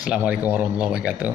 Assalamualaikum warahmatullahi wabarakatuh.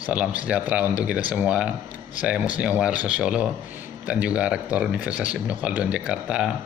Salam sejahtera untuk kita semua. Saya Musni Omar Sosiolo dan juga Rektor Universitas Ibnu Khaldun Jakarta.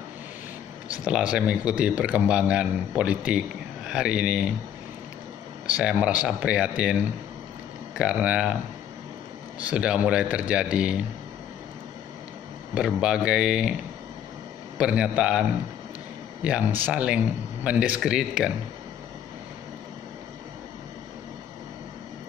Setelah saya mengikuti perkembangan politik hari ini, saya merasa prihatin karena sudah mulai terjadi berbagai pernyataan yang saling mendiskreditkan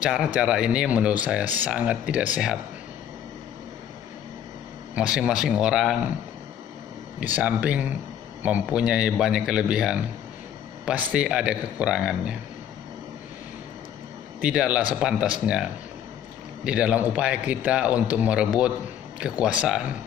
Cara-cara ini menurut saya sangat tidak sehat. Masing-masing orang di samping mempunyai banyak kelebihan, pasti ada kekurangannya. Tidaklah sepantasnya di dalam upaya kita untuk merebut kekuasaan,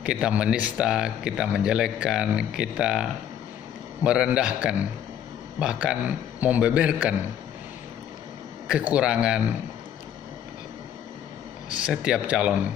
kita menista, kita menjelekkan, kita merendahkan, bahkan membeberkan kekurangan setiap calon,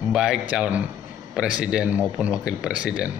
baik calon presiden maupun wakil presiden.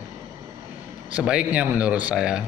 Sebaiknya menurut saya,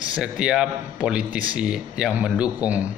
setiap politisi yang mendukung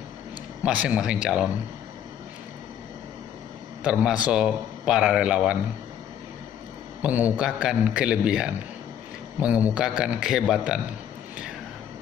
masing-masing calon, termasuk para relawan, mengemukakan kelebihan, mengemukakan kehebatan,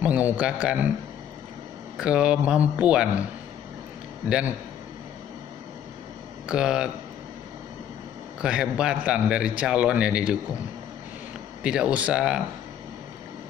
mengemukakan kemampuan dan ke kehebatan dari calon yang didukung. Tidak usah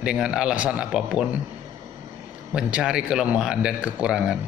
dengan alasan apa pun mencari kelemahan dan kekurangan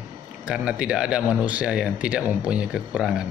karena tidak ada manusia yang tidak mempunyai kekurangan.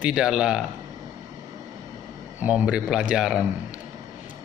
Tidaklah memberi pelajaran,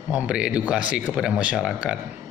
memberi edukasi kepada masyarakat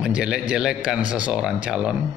menjelek-jelekkan seseorang calon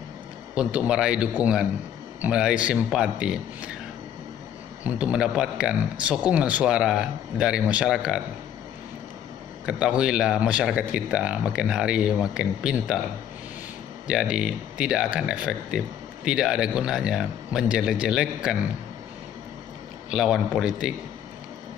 untuk meraih dukungan, meraih simpati, untuk mendapatkan sokongan suara dari masyarakat. Ketahuilah masyarakat kita makin hari makin pintar. Jadi tidak akan efektif, tidak ada gunanya menjelek-jelekkan lawan politik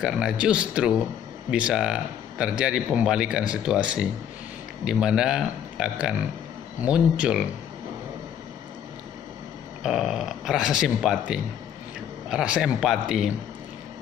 karena justru bisa terjadi pembalikan situasi di mana akan muncul uh, rasa simpati, rasa empati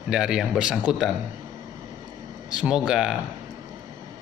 dari yang bersangkutan. Semoga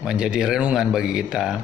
menjadi renungan bagi kita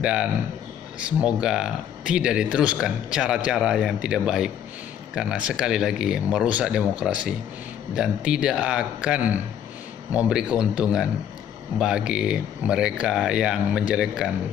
dan semoga tidak diteruskan cara-cara yang tidak baik karena sekali lagi merusak demokrasi dan tidak akan memberi keuntungan bagi mereka yang menjelekkan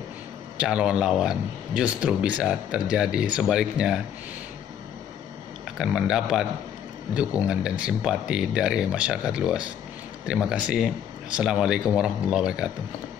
calon lawan justru bisa terjadi sebaliknya akan mendapat dukungan dan simpati dari masyarakat luas. Terima kasih. Assalamualaikum warahmatullahi wabarakatuh.